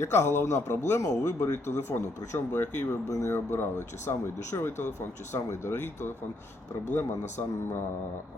Яка головна проблема у виборі телефону? Причому який ви б не обирали, чи самий дешевий телефон, чи самий дорогий телефон. Проблема на саме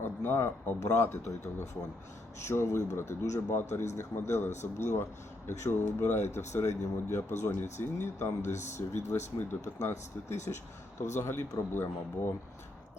одна обрати той телефон. Що вибрати? Дуже багато різних моделей, особливо якщо ви вибираєте в середньому діапазоні ціні, там десь від 8 до 15 тисяч, то взагалі проблема, бо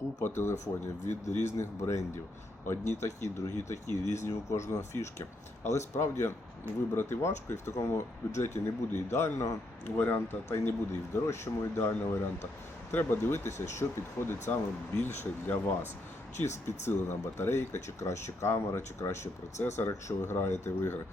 купа телефонів від різних брендів. Одні такі, другі такі, різні у кожного фішки. Але справді вибрати важко і в такому бюджеті не буде ідеального варіанта, та й не буде і в дорожчому ідеального варіанта. Треба дивитися, що підходить саме більше для вас. Чи підсилена батарейка, чи краще камера, чи краще процесор, якщо ви граєте в ігри.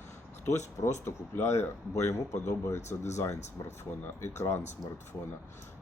Хтось просто купляє, бо йому подобається дизайн смартфона, екран смартфона,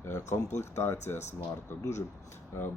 е, комплектація смарта. Дуже е,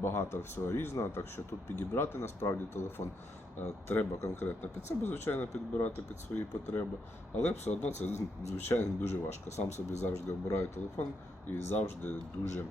багато всього різного, так що тут підібрати насправді телефон е, треба конкретно під себе, звичайно, підбирати під свої потреби, але все одно це звичайно дуже важко. Сам собі завжди обираю телефон і завжди дуже,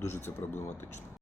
дуже це проблематично.